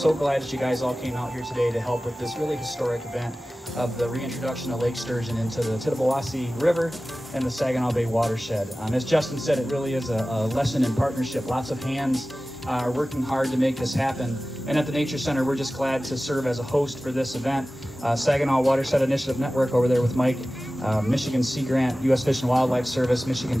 so glad that you guys all came out here today to help with this really historic event of the reintroduction of lake sturgeon into the Tittabawassee River and the Saginaw Bay watershed. Um, as Justin said, it really is a, a lesson in partnership. Lots of hands uh, are working hard to make this happen. And at the Nature Center, we're just glad to serve as a host for this event. Uh, Saginaw Watershed Initiative Network over there with Mike, uh, Michigan Sea Grant, U.S. Fish and Wildlife Service, Michigan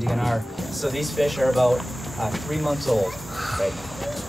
DNR. So these fish are about uh, three months old right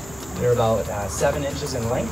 They're about uh, seven inches in length,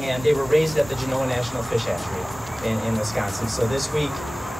and they were raised at the Genoa National Fish Hatchery in, in Wisconsin. So this week,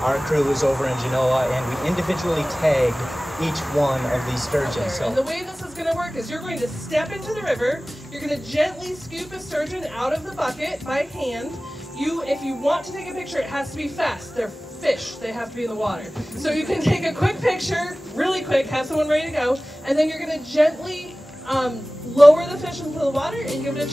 our crew was over in Genoa, and we individually tagged each one of these sturgeons. And the way this is going to work is you're going to step into the river. You're going to gently scoop a sturgeon out of the bucket by hand. You, if you want to take a picture, it has to be fast. They're fish. They have to be in the water. So you can take a quick picture, really quick, have someone ready to go, and then you're going to gently um, lower the fish into the water and give it a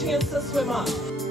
chance to swim off.